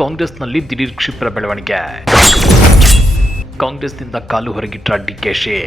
ಕಾಂಗ್ರೆಸ್ನಲ್ಲಿ ದಿಢೀರ್ ಕ್ಷಿಪ್ರ ಬೆಳವಣಿಗೆ. ಕಾಂಗ್ರೆಸ್ನಿಂದ ಕಾಲು ಹೊರಗಿಟ್ಟ ಡಿಕೆಶಿ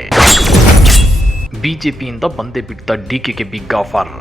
ಬಿಜೆಪಿಯಿಂದ ಬಂದೇ ಬಿಟ್ಟ ಡಿಕೆಗೆ ಬಿಗ್ ಆಫರ್.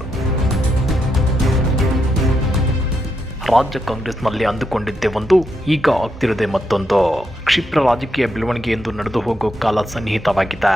ರಾಜ್ಯ ಕಾಂಗ್ರೆಸ್ನಲ್ಲಿ ಅಂದುಕೊಂಡಿದ್ದೆ ಒಂದು, ಈಗ ಆಗ್ತಿರದೆ ಮತ್ತೊಂದು. ಕ್ಷಿಪ್ರ ರಾಜಕೀಯ ಬೆಳವಣಿಗೆ ಎಂದು ನಡೆದು ಹೋಗೋ ಕಾಲ ಸನ್ನಿಹಿತವಾಗಿದೆ.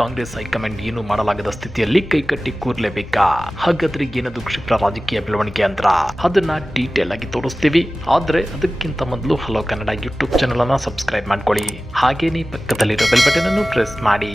ಕಾಂಗ್ರೆಸ್ ಹೈಕಮಾಂಡ್ ಏನು ಮಾಡಲಾಗದ ಸ್ಥಿತಿಯಲ್ಲಿ ಕೈಕಟ್ಟಿ ಕೂರ್ಲೇಬೇಕಾ? ಹಾಗಾದ್ರೆ ಏನದು ಕ್ಷಿಪ್ರ ರಾಜಕೀಯ ಬೆಳವಣಿಗೆ ಅಂದ್ರ? ಅದನ್ನ ಡೀಟೇಲ್ ಆಗಿ ತೋರಿಸ್ತೀವಿ. ಆದ್ರೆ ಅದಕ್ಕಿಂತ ಮೊದಲು ಹಲೋ ಕನ್ನಡ ಯೂಟ್ಯೂಬ್ ಚಾನೆಲ್ ಅನ್ನ ಸಬ್ಸ್ಕ್ರೈಬ್ ಮಾಡ್ಕೊಳ್ಳಿ. ಹಾಗೇನೇ ಪಕ್ಕದಲ್ಲಿರೋ ಬೆಲ್ ಬಟನ್ ಅನ್ನು ಪ್ರೆಸ್ ಮಾಡಿ.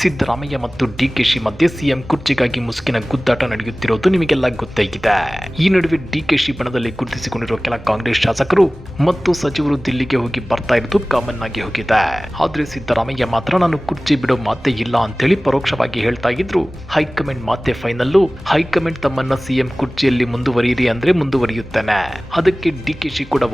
ಸಿದ್ದರಾಮಯ್ಯ ಮತ್ತು ಡಿಕೆಶಿ ಮಧ್ಯೆ ಸಿಎಂ ಕುರ್ಚಿಗಾಗಿ ಮುಸುಕಿನ ಗುದ್ದಾಟ ನಡೆಯುತ್ತಿರುವುದು ನಿಮಗೆಲ್ಲ ಗೊತ್ತಾಗಿದೆ. ಈ ನಡುವೆ ಡಿಕೆಶಿ ಬಣದಲ್ಲಿ ಗುರುತಿಸಿಕೊಂಡಿರುವ ಕೆಲ ಕಾಂಗ್ರೆಸ್ ಶಾಸಕರು ಮತ್ತು ಸಚಿವರು ದಿಲ್ಲಿಗೆ ಹೋಗಿ ಬರ್ತಾ ಇರೋದು ಕಾಮನ್ ಆಗಿ ಹೋಗಿದೆ. ಆದ್ರೆ ಸಿದ್ದರಾಮಯ್ಯ ಮಾತ್ರ ನಾನು ಕುರ್ಚಿ ಬಿಡೋ ಮಾತೆ ಇಲ್ಲ ಅಂತೇಳಿ ಪರೋಕ್ಷವಾಗಿ ಹೇಳ್ತಾ ಇದ್ರು. ಹೈಕಮಾಂಡ್ ಮಾತೆ ಫೈನಲ್ಲು. ಹೈಕಮಾಂಡ್ ತಮ್ಮನ್ನ ಸಿಎಂ ಕುರ್ಚಿಯಲ್ಲಿ ಮುಂದುವರಿಯಿರಿ ಅಂದ್ರೆ ಮುಂದುವರಿಯುತ್ತೇನೆ. ಅದಕ್ಕೆ ಡಿಕೆಶಿ ಕೂಡ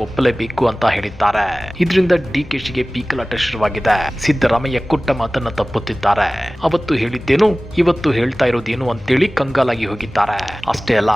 ಒಪ್ಪಲೇಬೇಕು ಅಂತ ಹೇಳಿದ್ದಾರೆ. ಇದರಿಂದ ಡಿಕೆಶಿಗೆ ಪೀಕಲಾಟ ಶುರುವಾಗಿದೆ. ಸಿದ್ದರಾಮಯ್ಯ ಕೊಟ್ಟ ಮಾತನ್ನ ತಪ್ಪುತ್ತಿದ್ದಾರೆ. ಅವತ್ತು ಹೇಳಿದ್ದೇನು, ಇವತ್ತು ಹೇಳ್ತಾ ಇರೋದೇನು ಅಂತೇಳಿ ಕಂಗಾಲಾಗಿ ಹೋಗಿದ್ದಾರೆ. ಅಷ್ಟೇ ಅಲ್ಲ,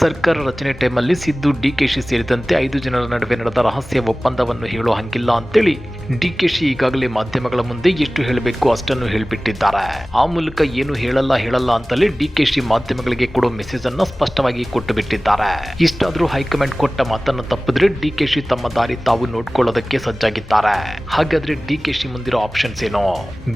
ಸರ್ಕಾರ ರಚನೆ ಟೈಮಲ್ಲಿ ಸಿದ್ದು ಡಿ ಡಿಕೆಶಿ ಸೇರಿದಂತೆ ಐದು ಜನರ ನಡುವೆ ನಡೆದ ರಹಸ್ಯ ಒಪ್ಪಂದವನ್ನು ಹೇಳೋ ಹಂಗಿಲ್ಲ ಅಂತೇಳಿ ಡಿ ಡಿಕೆಶಿ ಈಗಾಗಲೇ ಮಾಧ್ಯಮಗಳ ಮುಂದೆ ಎಷ್ಟು ಹೇಳಬೇಕು ಅಷ್ಟನ್ನು ಹೇಳಿಬಿಟ್ಟಿದ್ದಾರೆ. ಆ ಮೂಲಕ ಏನು ಹೇಳಲ್ಲ ಹೇಳಲ್ಲ ಅಂತಲೇ ಡಿಕೆಶಿ ಮಾಧ್ಯಮಗಳಿಗೆ ಕೊಡೋ ಮೆಸೇಜ್ ಅನ್ನ ಸ್ಪಷ್ಟವಾಗಿ ಕೊಟ್ಟು ಬಿಟ್ಟಿದ್ದಾರೆ ಇಷ್ಟಾದ್ರೂ ಹೈಕಮಾಂಡ್ ಕೊಟ್ಟ ಮಾತನ್ನ ತಪ್ಪಿದ್ರೆ ಡಿಕೆಶಿ ತಮ್ಮ ದಾರಿ ತಾವು ನೋಡ್ಕೊಳ್ಳೋದಕ್ಕೆ ಸಜ್ಜಾಗಿದ್ದಾರೆ. ಹಾಗಾದ್ರೆ ಡಿ ಡಿಕೆಶಿ ಮುಂದಿರೋ ಆಪ್ಷನ್ಸ್ ಏನು?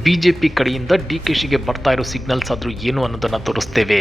ಬಿಜೆಪಿ ಕಡೆಯಿಂದ ಡಿಕೆಶಿಗೆ ಬರ್ತಾ ಇರೋ ಸಿಗ್ನಲ್ಸ್ ಆದರೂ ಏನು ಅನ್ನೋದನ್ನು ತೋರಿಸ್ತೇವೆ.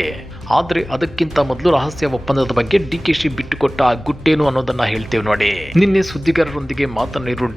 ಆದರೆ ಅದಕ್ಕಿಂತ ಮೊದಲು ರಹಸ್ಯ ಒಪ್ಪಂದದ ಬಗ್ಗೆ ಡಿಕೆಶಿ ಬಿಟ್ಟುಕೊಟ್ಟ ಆ ಗುಟ್ಟೇನು ಅನ್ನೋದನ್ನ ಹೇಳ್ತೇವೆ ನೋಡಿ. ನಿನ್ನೆ ಸುದ್ದಿಗಾರರೊಂದಿಗೆ ಮಾತನಾಡಿರುವ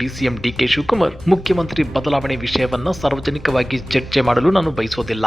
ಡಿ ಕೆ ಶಿವಕುಮಾರ್, ಮುಖ್ಯಮಂತ್ರಿ ಬದಲಾವಣೆ ವಿಷಯವನ್ನ ಸಾರ್ವಜನಿಕವಾಗಿ ಚರ್ಚೆ ಮಾಡಲು ನಾನು ಬಯಸೋದಿಲ್ಲ.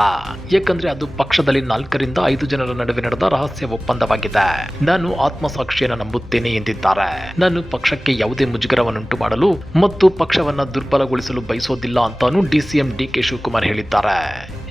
ಯಾಕಂದ್ರೆ ಅದು ಪಕ್ಷದಲ್ಲಿ ನಾಲ್ಕರಿಂದ ಐದು ಜನರ ನಡುವೆ ನಡೆದ ರಹಸ್ಯ ಒಪ್ಪಂದವಾಗಿದೆ. ನಾನು ಆತ್ಮಸಾಕ್ಷಿಯನ್ನು ನಂಬುತ್ತೇನೆ ಎಂದಿದ್ದಾರೆ. ನಾನು ಪಕ್ಷಕ್ಕೆ ಯಾವುದೇ ಮುಜುಗರವನ್ನುಂಟು ಮಾಡಲು ಮತ್ತು ಪಕ್ಷವನ್ನ ದುರ್ಬಲಗೊಳಿಸಲು ಬಯಸೋದಿಲ್ಲ ಅಂತಾನು ಡಿಸಿಎಂ ಡಿಕೆ ಶಿವಕುಮಾರ್ ಹೇಳಿದ್ದಾರೆ. อะไร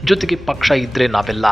ಜೊತೆಗೆ ಪಕ್ಷ ಇದ್ರೆ ನಾವೆಲ್ಲ.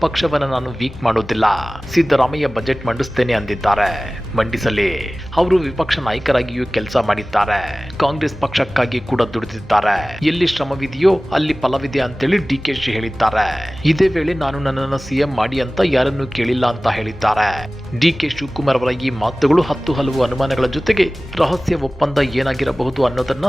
ಪಕ್ಷವನ್ನ ನಾನು ವೀಕ್ ಮಾಡೋದಿಲ್ಲ. ಸಿದ್ದರಾಮಯ್ಯ ಬಜೆಟ್ ಮಂಡಿಸ್ತೇನೆ ಅಂದಿದ್ದಾರೆ. ಮಂಡಿಸಲಿ. ಅವರು ವಿಪಕ್ಷ ನಾಯಕರಾಗಿಯೂ ಕೆಲಸ ಮಾಡಿದ್ದಾರೆ. ಕಾಂಗ್ರೆಸ್ ಪಕ್ಷಕ್ಕಾಗಿ ಕೂಡ ದುಡಿದಿದ್ದಾರೆ. ಎಲ್ಲಿ ಶ್ರಮವಿದೆಯೋ ಅಲ್ಲಿ ಫಲವಿದೆ ಅಂತೇಳಿ ಡಿ ಕೆ ಶಿ ಹೇಳಿದ್ದಾರೆ. ಇದೇ ವೇಳೆ ನಾನು ನನ್ನನ್ನು ಸಿಎಂ ಮಾಡಿ ಅಂತ ಯಾರನ್ನು ಕೇಳಿಲ್ಲ ಅಂತ ಹೇಳಿದ್ದಾರೆ. ಡಿ ಕೆ ಶಿವಕುಮಾರ್ ಅವರ ಈ ಮಾತುಗಳು ಹತ್ತು ಹಲವು ಅನುಮಾನಗಳ ಜೊತೆಗೆ ರಹಸ್ಯ ಒಪ್ಪಂದ ಏನಾಗಿರಬಹುದು ಅನ್ನೋದನ್ನ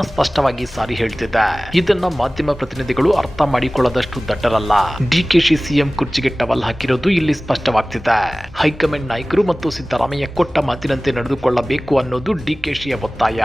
ಸ್ಪಷ್ಟವಾಗಿ ಸಾರಿ ಹೇಳ್ತಿದೆ. ಇದನ್ನ ಮಾಧ್ಯಮ ಪ್ರತಿನಿಧಿಗಳು ಅರ್ಥ ಮಾಡಿಕೊಳ್ಳದಷ್ಟು ದಟ್ಟರಲ್ಲ ಡಿಕೆಶಿ ಸಿಎಂ ಕುರ್ಚಿಗೆ ಟವಲ್ ಹಾಕಿರೋದು ಇಲ್ಲಿ ಸ್ಪಷ್ಟವಾಗ್ತಿದೆ. ಹೈಕಮಾಂಡ್ ನಾಯಕರು ಮತ್ತು ಸಿದ್ದರಾಮಯ್ಯ ಕೊಟ್ಟ ಮಾತಿನಂತೆ ನಡೆದುಕೊಳ್ಳಬೇಕು ಅನ್ನೋದು ಡಿ ಕೆಶಿಯ ಒತ್ತಾಯ.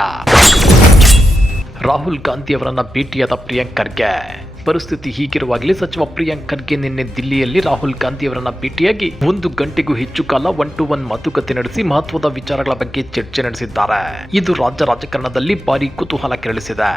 ರಾಹುಲ್ ಗಾಂಧಿ ಅವರನ್ನ ಭೇಟಿಯಾದ ಪ್ರಿಯಾಂಕ್ ಖರ್ಗೆ. ಪರಿಸ್ಥಿತಿ ಹೀಗಿರುವಾಗಲೇ ಸಚಿವ ಪ್ರಿಯಾಂಕ್ ಖರ್ಗೆ ನಿನ್ನೆ ದಿಲ್ಲಿಯಲ್ಲಿ ರಾಹುಲ್ ಗಾಂಧಿ ಅವರನ್ನ ಭೇಟಿಯಾಗಿ ಒಂದು ಗಂಟೆಗೂ ಹೆಚ್ಚು ಕಾಲ ಒನ್ ಟು ಒನ್ ಮಾತುಕತೆ ನಡೆಸಿ ಮಹತ್ವದ ವಿಚಾರಗಳ ಬಗ್ಗೆ ಚರ್ಚೆ ನಡೆಸಿದ್ದಾರೆ. ಇದು ರಾಜ್ಯ ರಾಜಕಾರಣದಲ್ಲಿ ಭಾರಿ ಕುತೂಹಲ ಕೆರಳಿಸಿದೆ.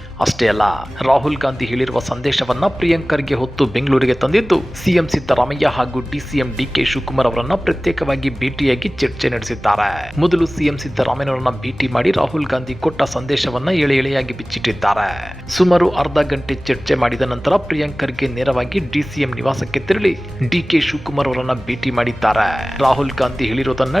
ಅಷ್ಟೇ ಅಲ್ಲ, ರಾಹುಲ್ ಗಾಂಧಿ ಹೇಳಿರುವ ಸಂದೇಶವನ್ನ ಪ್ರಿಯಾಂಕ್ ಖರ್ಗೆ ಹೊತ್ತು ಬೆಂಗಳೂರಿಗೆ ತಂದಿದ್ದು, ಸಿಎಂ ಸಿದ್ದರಾಮಯ್ಯ ಹಾಗೂ ಡಿಸಿಎಂ ಡಿಕೆ ಶಿವಕುಮಾರ್ ಅವರನ್ನ ಪ್ರತ್ಯೇಕವಾಗಿ ಭೇಟಿಯಾಗಿ ಚರ್ಚೆ ನಡೆಸಿದ್ದಾರೆ. ಮೊದಲು ಸಿಎಂ ಸಿದ್ದರಾಮಯ್ಯನವರನ್ನ ಭೇಟಿ ಮಾಡಿ ರಾಹುಲ್ ಗಾಂಧಿ ಕೊಟ್ಟ ಸಂದೇಶವನ್ನ ಎಳೆ ಎಳೆಯಾಗಿ ಬಿಚ್ಚಿಟ್ಟಿದ್ದಾರೆ. ಸುಮಾರು ಅರ್ಧ ಗಂಟೆ ಚರ್ಚೆ ಮಾಡಿದ ನಂತರ ಪ್ರಿಯಾಂಕ್ ಖರ್ಗೆ ನೇರವಾಗಿ ಡಿಸಿಎಂ ನಿವಾಸಕ್ಕೆ ತೆರಳಿ ಡಿಕೆ ಶಿವಕುಮಾರ್ ಅವರನ್ನ ಭೇಟಿ ಮಾಡಿದ್ದಾರೆ. ರಾಹುಲ್ ಗಾಂಧಿ ಹೇಳಿರೋದನ್ನ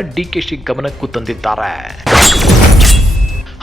ಡಿಕೆಶಿ ಗಮನಕ್ಕೂ ತಂದಿದ್ದಾರೆ.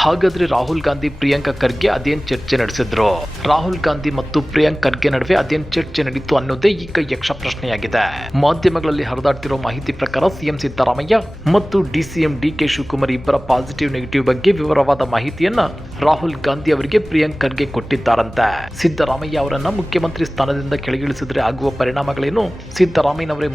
ಹಾಗಾದ್ರೆ ರಾಹುಲ್ ಗಾಂಧಿ ಪ್ರಿಯಾಂಕಾ ಖರ್ಗೆ ಅದೇನ್ ಚರ್ಚೆ ನಡೆಸಿದ್ರು? ರಾಹುಲ್ ಗಾಂಧಿ ಮತ್ತು ಪ್ರಿಯಾಂಕ್ ಖರ್ಗೆ ನಡುವೆ ಅದೇನ್ ಚರ್ಚೆ ನಡೀತು ಅನ್ನೋದೇ ಈಗ ಯಕ್ಷ ಪ್ರಶ್ನೆಯಾಗಿದೆ. ಮಾಧ್ಯಮಗಳಲ್ಲಿ ಹರಿದಾಡ್ತಿರೋ ಮಾಹಿತಿ ಪ್ರಕಾರ ಸಿಎಂ ಸಿದ್ದರಾಮಯ್ಯ ಮತ್ತು ಡಿಸಿಎಂ ಡಿಕೆ ಶಿವಕುಮಾರ್ ಇಬ್ಬರ ಪಾಸಿಟಿವ್ ನೆಗೆಟಿವ್ ಬಗ್ಗೆ ವಿವರವಾದ ಮಾಹಿತಿಯನ್ನ ರಾಹುಲ್ ಗಾಂಧಿ ಅವರಿಗೆ ಪ್ರಿಯಾಂಕ್ ಖರ್ಗೆ ಕೊಟ್ಟಿದ್ದಾರಂತೆ. ಸಿದ್ದರಾಮಯ್ಯ ಅವರನ್ನ ಮುಖ್ಯಮಂತ್ರಿ ಸ್ಥಾನದಿಂದ ಕೆಳಗಿಳಿಸಿದ್ರೆ ಆಗುವ ಪರಿಣಾಮಗಳೇನು? ಸಿದ್ದರಾಮಯ್ಯನವರೇ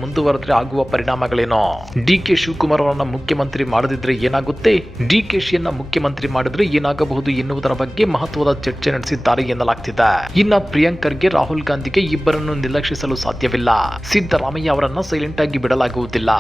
ಮುಂದುವರೆದ್ರೆ ಆಗುವ ಪರಿಣಾಮಗಳೇನು? ಡಿಕೆ ಶಿವಕುಮಾರ್ ಅವರನ್ನ ಮುಖ್ಯಮಂತ್ರಿ ಮಾಡದಿದ್ರೆ ಏನಾಗುತ್ತೆ? ಡಿಕೆಶಿಯನ್ನ ಮುಖ್ಯಮಂತ್ರಿ ಮಾಡಿದ್ರೆ ಏನಾಗಬಹುದು ಎನ್ನುವುದರ ಬಗ್ಗೆ ಮಹತ್ವದ ಚರ್ಚೆ ನಡೆಸಿದ್ದಾರೆ ಎನ್ನಲಾಗ್ತಿದೆ. ಇನ್ನ ಪ್ರಿಯಾಂಕರ್ಗೆ ರಾಹುಲ್ ಗಾಂಧಿಗೆ ಇಬ್ಬರನ್ನು ನಿರ್ಲಕ್ಷಿಸಲು ಸಾಧ್ಯವಿಲ್ಲ. ಸಿದ್ದರಾಮಯ್ಯ ಅವರನ್ನ ಸೈಲೆಂಟ್ ಆಗಿ ಬಿಡಲಾಗುವುದಿಲ್ಲ.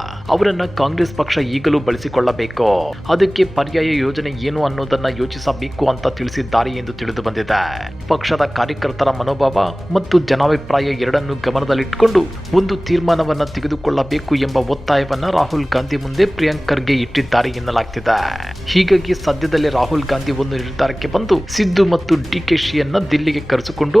ಅವರನ್ನ ಕಾಂಗ್ರೆಸ್ ಪಕ್ಷ ಈಗಲೂ ಬಳಸಿಕೊಳ್ಳಬೇಕು. ಅದಕ್ಕೆ ಪರ್ಯಾಯ ಯೋಜನೆ ಏನು ಅನ್ನೋದನ್ನ ಯೋಚಿಸಬೇಕು ಅಂತ ತಿಳಿಸಿದ್ದಾರೆ ಎಂದು ತಿಳಿದು ಬಂದಿದೆ. ಪಕ್ಷದ ಕಾರ್ಯಕರ್ತರ ಮನೋಭಾವ ಮತ್ತು ಜನಾಭಿಪ್ರಾಯ ಎರಡನ್ನು ಗಮನದಲ್ಲಿಟ್ಟುಕೊಂಡು ಒಂದು ತೀರ್ಮಾನವನ್ನ ತೆಗೆದುಕೊಳ್ಳಬೇಕು ಎಂಬ ಒತ್ತಾಯವನ್ನ ರಾಹುಲ್ ಗಾಂಧಿ ಮುಂದೆ ಪ್ರಿಯಾಂಕರ್ಗೆ ಇಟ್ಟಿದ್ದಾರೆ ಎನ್ನಲಾಗ್ತಿದೆ. ಹೀಗಾಗಿ ಸದ್ಯದಲ್ಲೇ ರಾಹುಲ್ ಗಾಂಧಿ ಒಂದು ನಿರ್ಧಾರಕ್ಕೆ ಬಂದು ಸಿದ್ದು ಮತ್ತು ಡಿ ಕೆ ಶಿಯನ್ನ ದಿಲ್ಲಿಗೆ ಕರೆಸಿಕೊಂಡು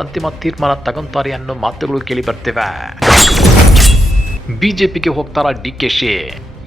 ಅಂತಿಮ ತೀರ್ಮಾನ ತಗೊಂತಾರೆ ಅನ್ನೋ ಮಾತುಗಳು ಕೇಳಿ ಬರ್ತಿವೆ. ಬಿಜೆಪಿಗೆ ಹೋಗ್ತಾರ ಡಿಕೆಶಿ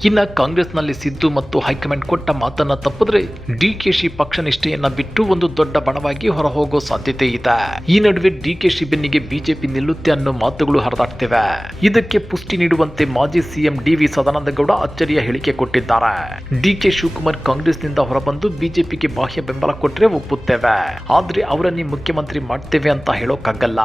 ಇನ್ನ ಕಾಂಗ್ರೆಸ್ನಲ್ಲಿ ಸಿದ್ದು ಮತ್ತು ಹೈಕಮಾಂಡ್ ಕೊಟ್ಟ ಮಾತನ್ನ ತಪ್ಪಿದ್ರೆ ಡಿಕೆಶಿ ಪಕ್ಷ ನಿಷ್ಠೆಯನ್ನ ಬಿಟ್ಟು ಒಂದು ದೊಡ್ಡ ಬಣವಾಗಿ ಹೊರಹೋಗೋ ಸಾಧ್ಯತೆ ಇದೆ. ಈ ನಡುವೆ ಡಿಕೆಶಿ ಬೆನ್ನಿಗೆ ಬಿಜೆಪಿ ನಿಲ್ಲುತ್ತೆ ಅನ್ನೋ ಮಾತುಗಳು ಹರಿದಾಡ್ತಿವೆ. ಇದಕ್ಕೆ ಪುಷ್ಟಿ ನೀಡುವಂತೆ ಮಾಜಿ ಸಿಎಂ ಡಿವಿ ಸದಾನಂದಗೌಡ ಅಚ್ಚರಿಯ ಹೇಳಿಕೆ ಕೊಟ್ಟಿದ್ದಾರೆ. ಡಿಕೆ ಶಿವಕುಮಾರ್ ಕಾಂಗ್ರೆಸ್ನಿಂದ ಹೊರಬಂದು ಬಿಜೆಪಿಗೆ ಬಾಹ್ಯ ಬೆಂಬಲ ಕೊಟ್ಟರೆ ಒಪ್ಪುತ್ತೇವೆ. ಆದ್ರೆ ಅವರನ್ನೇ ಮುಖ್ಯಮಂತ್ರಿ ಮಾಡ್ತೇವೆ ಅಂತ ಹೇಳೋಕ್ಕಾಗಲ್ಲ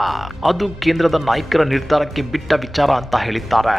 ಅದು ಕೇಂದ್ರದ ನಾಯಕರ ನಿರ್ಧಾರಕ್ಕೆ ಬಿಟ್ಟ ವಿಚಾರ ಅಂತ ಹೇಳಿದ್ದಾರೆ.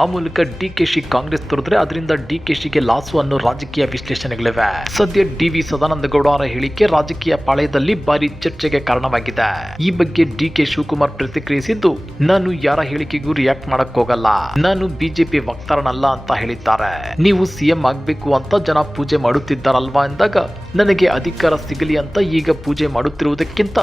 ಆ ಮೂಲಕ ಡಿಕೆಶಿ ಕಾಂಗ್ರೆಸ್ ತೊರೆದ್ರೆ ಅದರಿಂದ ಡಿಕೆಶಿಗೆ ಲಾಸು ಅನ್ನೋ ರಾಜಕೀಯ ವಿಶ್ಲೇಷಣೆಗಳಿವೆ. ಸದ್ಯ ಡಿ ವಿ ಸದಾನಂದ ಗೌಡ ಅವರ ಹೇಳಿಕೆ ರಾಜಕೀಯ ಪಾಳಯದಲ್ಲಿ ಭಾರಿ ಚರ್ಚೆಗೆ ಕಾರಣವಾಗಿದೆ. ಈ ಬಗ್ಗೆ ಡಿ ಕೆ ಶಿವಕುಮಾರ್ ಪ್ರತಿಕ್ರಿಯಿಸಿದ್ದು, ನಾನು ಯಾರ ಹೇಳಿಕೆಗೂ ರಿಯಾಕ್ಟ್ ಮಾಡಕ್ ಹೋಗಲ್ಲ. ನಾನು ಬಿಜೆಪಿ ವಕ್ತಾರನಲ್ಲ ಅಂತ ಹೇಳಿದ್ದಾರೆ. ನೀವು ಸಿಎಂ ಆಗ್ಬೇಕು ಅಂತ ಜನ ಪೂಜೆ ಮಾಡುತ್ತಿದ್ದಾರಲ್ವಾ ಎಂದಾಗ, ನನಗೆ ಅಧಿಕಾರ ಸಿಗಲಿ ಅಂತ ಈಗ ಪೂಜೆ ಮಾಡುತ್ತಿರುವುದಕ್ಕಿಂತ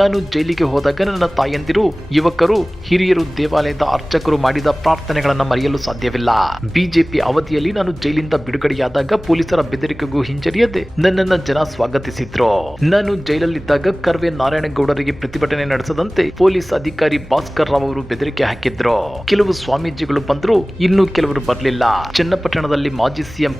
ನಾನು ಜೈಲಿಗೆ ಹೋದಾಗ ನನ್ನ ತಾಯಂದಿರು, ಯುವಕರು, ಹಿರಿಯರು ದೇವಾಲಯದ ಅರ್ಚಕರು ಮಾಡಿದ ಪ್ರಾರ್ಥನೆಗಳನ್ನ ಮರೆಯಲು ಸಾಧ್ಯವಿಲ್ಲ. ಬಿಜೆಪಿ ಅವಧಿಯಲ್ಲಿ ನಾನು ಜೈಲಿಂದ ಬಿಡುಗಡೆಯಾದಾಗ ಪೊಲೀಸರ ಬೆದರಿಕೆಗೂ ಹಿಂಜರಿಯದೆ ನನ್ನನ್ನ ಜನ ಸ್ವಾಗತಿಸಿದ್ರು. ನಾನು ಜೈಲಲ್ಲಿದ್ದಾಗ ಕರ್ವೆ ನಾರಾಯಣಗೌಡರಿಗೆ ಪ್ರತಿಭಟನೆ ನಡೆಸದಂತೆ ಪೊಲೀಸ್ ಅಧಿಕಾರಿ ಭಾಸ್ಕರ್ ರಾವ್ ಅವರು ಬೆದರಿಕೆ ಹಾಕಿದ್ರು. ಕೆಲವು ಸ್ವಾಮೀಜಿಗಳು ಬಂದ್ರು, ಇನ್ನು ಕೆಲವರು ಬರಲಿಲ್ಲ. ಚನ್ನಪಟ್ಟಣದಲ್ಲಿ ಮಾಜಿ ಸಿಎಂ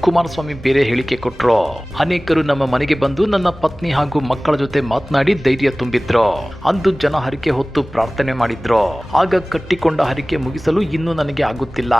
ಕುಮಾರಸ್ವಾಮಿ ಬೇರೆ ಹೇಳಿಕೆ ಕೊಟ್ರು. ಅನೇಕರು ನಮ್ಮ ಮನೆಗೆ ಬಂದು ನನ್ನ ಪತ್ನಿ ಹಾಗೂ ಮಕ್ಕಳ ಜೊತೆ ಮಾತನಾಡಿ ಧೈರ್ಯ ತುಂಬಿದ್ರು. ಅಂದು ಜನ ಹರಿಕೆ ಹೊತ್ತು ಪ್ರಾರ್ಥನೆ ಮಾಡಿದ್ರು. ಆಗ ಕಟ್ಟಿಕೊಂಡ ಹರಿಕೆ ಮುಗಿಸಲು ಇನ್ನೂ ನನಗೆ ಆಗುತ್ತಿಲ್ಲ.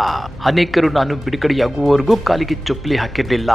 ಅನೇಕರು ನಾನು ಬಿಡುಗಡೆಯಾಗುವವರೆಗೂ ಕಾಲಿಗೆ ಚುಪ್ಲಿ ಹಾಕಿರಲಿಲ್ಲ.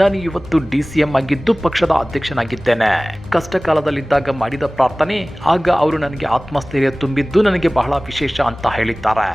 ನಾನು ಇವತ್ತು ಡಿ ಸಿ ಆಗಿದ್ದು ಪಕ್ಷದ ಅಧ್ಯಕ್ಷನಾಗಿದ್ದೇನೆ. ಕಷ್ಟ ಕಾಲದಲ್ಲಿದ್ದಾಗ ಮಾಡಿದ ಪ್ರಾರ್ಥನೆ, ಆಗ ಅವರು ನನಗೆ ಆತ್ಮಸ್ಥೈರ್ಯ ತುಂಬಿದ್ದು ನನಗೆ ಬಹಳ ವಿಶೇಷ ಅಂತ ಹೇಳಿದ್ದಾರೆ.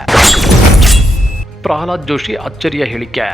ಪ್ರಹ್ಲಾದ್ ಜೋಶಿ ಅಚ್ಚರಿಯ ಹೇಳಿಕೆ,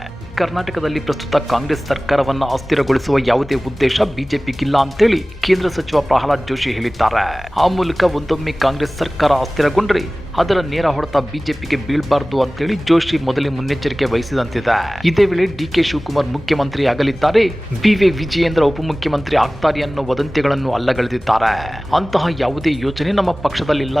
ಕರ್ನಾಟಕದಲ್ಲಿ ಪ್ರಸ್ತುತ ಕಾಂಗ್ರೆಸ್ ಸರ್ಕಾರವನ್ನು ಅಸ್ಥಿರಗೊಳಿಸುವ ಯಾವುದೇ ಉದ್ದೇಶ ಬಿಜೆಪಿಗಿಲ್ಲ ಅಂತೇಳಿ ಕೇಂದ್ರ ಸಚಿವ ಪ್ರಹ್ಲಾದ್ ಜೋಶಿ ಹೇಳಿದ್ದಾರೆ. ಆ ಮೂಲಕ ಒಂದೊಮ್ಮೆ ಕಾಂಗ್ರೆಸ್ ಸರ್ಕಾರ ಅಸ್ಥಿರಗೊಂಡ್ರೆ ಅದರ ನೇರ ಹೊಡೆತ ಬಿಜೆಪಿಗೆ ಬೀಳಬಾರದು ಅಂತೇಳಿ ಜೋಶಿ ಮೊದಲೇ ಮುನ್ನೆಚ್ಚರಿಕೆ ವಹಿಸಿದಂತಿದೆ. ಇದೇ ವೇಳೆ ಡಿ ಕೆ ಶಿವಕುಮಾರ್ ಮುಖ್ಯಮಂತ್ರಿ ಆಗಲಿದ್ದಾರೆ. ಬಿವಿ ವಿಜಯೇಂದ್ರ ಉಪಮುಖ್ಯಮಂತ್ರಿ ಆಗ್ತಾರೆ ಅನ್ನೋ ವದಂತಿಗಳನ್ನು ಅಲ್ಲಗಳೆದಿದ್ದಾರೆ. ಅಂತಹ ಯಾವುದೇ ಯೋಚನೆ ನಮ್ಮ ಪಕ್ಷದಲ್ಲಿಲ್ಲ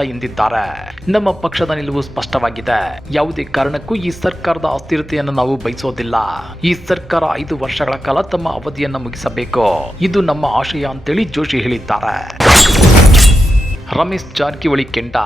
ಎಂದಿದ್ದಾರೆ. ನಮ್ಮ ಪಕ್ಷದ ನಿಲುವು ಸ್ಪಷ್ಟವಾಗಿದೆ. ಯಾವುದೇ ಕಾರಣಕ್ಕೂ ಈ ಸರ್ಕಾರದ ಅಸ್ಥಿರತೆಯನ್ನು ನಾವು ಬಯಸೋದಿಲ್ಲ. ಈ ಸರ್ಕಾರ ಐದು ವರ್ಷಗಳ ಕಾಲ ತಮ್ಮ ಅವಧಿಯನ್ನು ಮುಗಿಸಬೇಕು. ಇದು ನಮ್ಮ ಆಶಯ ಅಂತೇಳಿ ಜೋಶಿ ಹೇಳಿದ್ದಾರೆ. ರಮೇಶ್ ಜಾರಕಿಹೊಳಿ ಕೆಂಡ.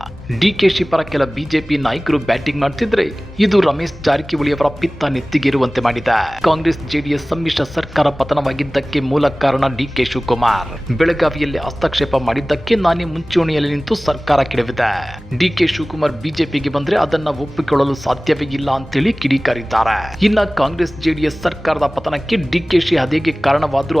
ಡಿಕೆಶಿ ಪರ ಕೆಲ ಬಿಜೆಪಿ ನಾಯಕರು ಬ್ಯಾಟಿಂಗ್ ಮಾಡ್ತಿದ್ರೆ ಇದು ರಮೇಶ್ ಜಾರಕಿಹೊಳಿ ಅವರ ಪಿತ್ತ ನೆತ್ತಿಗೇರುವಂತೆ ಮಾಡಿದೆ. ಕಾಂಗ್ರೆಸ್ ಜೆಡಿಎಸ್ ಸಮ್ಮಿಶ್ರ ಸರ್ಕಾರ ಪತನವಾಗಿದ್ದಕ್ಕೆ ಮೂಲ ಕಾರಣ ಡಿಕೆ ಶಿವಕುಮಾರ್. ಬೆಳಗಾವಿಯಲ್ಲಿ ಹಸ್ತಕ್ಷೇಪ ಮಾಡಿದ್ದಕ್ಕೆ ನಾನೇ ಮುಂಚೂಣಿಯಲ್ಲಿ ನಿಂತು ಸರ್ಕಾರ ಕೆಡವಿದೆ. ಡಿಕೆ ಶಿವಕುಮಾರ್ ಬಿಜೆಪಿಗೆ ಬಂದ್ರೆ ಅದನ್ನ ಒಪ್ಪಿಕೊಳ್ಳಲು ಸಾಧ್ಯವೇ ಇಲ್ಲ ಅಂತೇಳಿ ಕಿಡಿಕಾರಿದ್ದಾರೆ. ಇನ್ನ ಕಾಂಗ್ರೆಸ್ ಜೆಡಿಎಸ್ ಸರ್ಕಾರದ ಪತನಕ್ಕೆ ಡಿಕೆಶಿ ಅದೇಗೆ ಕಾರಣವಾದ್ರು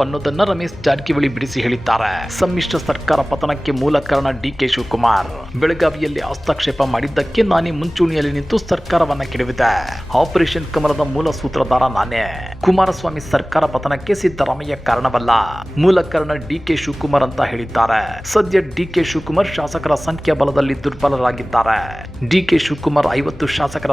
ಅನ್ನೋದನ್ನ ರಮೇಶ್ ಜಾರಕಿಹೊಳಿ ಬಿಡಿಸಿ ಹೇಳಿದ್ದಾರೆ. ಸಮ್ಮಿಶ್ರ ಸರ್ಕಾರ ಪತನಕ್ಕೆ ಮೂಲ ಕಾರಣ ಡಿಕೆ ಶಿವಕುಮಾರ್. ಬೆಳಗಾವಿಯಲ್ಲಿ ಹಸ್ತಕ್ಷೇಪ ಮಾಡಿದ್ದಕ್ಕೆ ನಾನೇ ಮುಂಚೂಣಿಯಲ್ಲಿ ನಿಂತು ಸರ್ಕಾರವನ್ನ ಕೆಡವಿದೆ. ಆಪರೇಷನ್ ಕಮಲದ ಮೂಲ ಸೂತ್ರಧಾರ ನಾನೇ. ಕುಮಾರಸ್ವಾಮಿ ಸರ್ಕಾರ ಪತನಕ್ಕೆ ಸಿದ್ದರಾಮಯ್ಯ ಕಾರಣವಲ್ಲ. ಮೂಲ ಕಾರಣ ಡಿಕೆ ಶಿವಕುಮಾರ್ ಅಂತ ಹೇಳಿದ್ದಾರೆ. ಸದ್ಯ ಡಿಕೆ ಶಿವಕುಮಾರ್ ಶಾಸಕರ ಸಂಖ್ಯಾಬಲದಲ್ಲಿ ದುರ್ಬಲರಾಗಿದ್ದಾರೆ. ಡಿಕೆ ಶಿವಕುಮಾರ್ ಐವತ್ತು ಶಾಸಕರ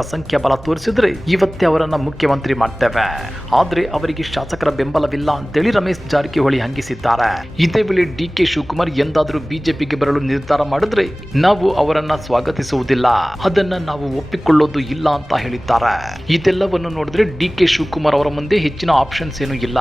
ಸಂಖ್ಯಾಬಲ ತೋರಿಸಿದ್ರೆ ಇವತ್ತೇ ಅವರನ್ನ ಮುಖ್ಯಮಂತ್ರಿ ಮಾಡ್ತೇವೆ. ಆದ್ರೆ ಅವರಿಗೆ ಶಾಸಕರ ಬೆಂಬಲವಿಲ್ಲ ಅಂತೇಳಿ ರಮೇಶ್ ಜಾರಕಿಹೊಳಿ ಹಂಗಿಸಿದ್ದಾರೆ. ಇದೇ ವೇಳೆ ಡಿಕೆ ಶಿವಕುಮಾರ್ ಎಂದಾದರೂ ಬಿಜೆಪಿಗೆ ಬರಲು ನಿರ್ಧಾರ ಮಾಡಿದ್ರೆ ನಾವು ಅವರನ್ನ ಸ್ವಾಗತಿಸುವುದಿಲ್ಲ. ಅದನ್ನ ನಾವು ಒಪ್ಪಿಕೊಳ್ಳೋದು ಇಲ್ಲ ಅಂತ ಹೇಳಿದ್ದಾರೆ. ಇದೆಲ್ಲವನ್ನು ನೋಡಿದ್ರೆ ಡಿ ಕೆ ಶಿವಕುಮಾರ್ ಅವರ ಮುಂದೆ ಹೆಚ್ಚಿನ ಆಪ್ಷನ್ಸ್ ಏನು ಇಲ್ಲ.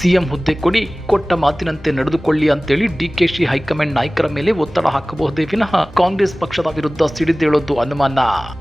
ಸಿಎಂ ಹುದ್ದೆ ಕೊಡಿ, ಕೊಟ್ಟ ಮಾತಿನಂತೆ ನಡೆದುಕೊಳ್ಳಿ ಅಂತೇಳಿ ಡಿಕೆಶಿ ಹೈಕಮಾಂಡ್ ನಾಯಕರ ಮೇಲೆ ಒತ್ತಡ ಹಾಕಬಹುದೇ ವಿನಃ ಕಾಂಗ್ರೆಸ್ ಪಕ್ಷದ ವಿರುದ್ಧ ಸಿಡಿದೇಳೋದು ಅನುಮಾನ.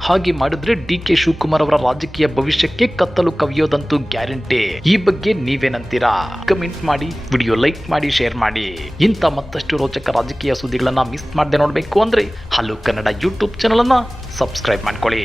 ಹಾಗೆ ಮಾಡಿದ್ರೆ ಡಿ ಕೆ ಶಿವಕುಮಾರ್ ಅವರ ರಾಜಕೀಯ ಭವಿಷ್ಯಕ್ಕೆ ಕತ್ತಲು ಕವಿಯೋದಂತೂ ಗ್ಯಾರಂಟಿ. ಈ ಬಗ್ಗೆ ನೀವೇನಂತೀರಾ? ಕಮೆಂಟ್ ಮಾಡಿ, ವಿಡಿಯೋ ಲೈಕ್ ಮಾಡಿ, ಶೇರ್ ಮಾಡಿ. ಇಂಥ ಮತ್ತಷ್ಟು ರೋಚಕ ರಾಜಕೀಯ ಸುದ್ದಿಗಳನ್ನ ಮಿಸ್ ಮಾಡದೆ ನೋಡಬೇಕು ಅಂದ್ರೆ ಹಲೋ ಕನ್ನಡ ಯೂಟ್ಯೂಬ್ ಚಾನಲನ್ನು ಸಬ್ಸ್ಕ್ರೈಬ್ ಮಾಡ್ಕೊಳ್ಳಿ.